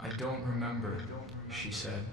I don't remember, she said.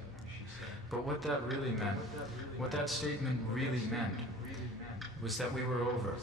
But what that really meant, what that statement really meant, was that we were over.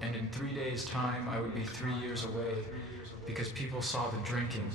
And in three days' time, I would be three years away because people saw the drinking,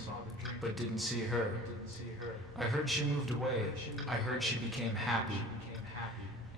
but didn't see her. I heard she moved away. I heard she became happy.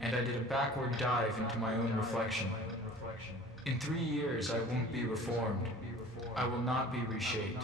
And I did a backward dive into my own reflection. In three years, I won't be reformed. I will not be reshaped.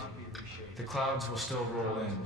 The clouds will still roll in.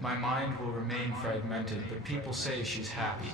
My mind will remain fragmented, but people say she's happy.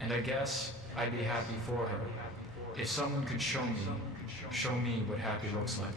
And I guess I'd be happy for her. If someone could show me, show me what happy looks like.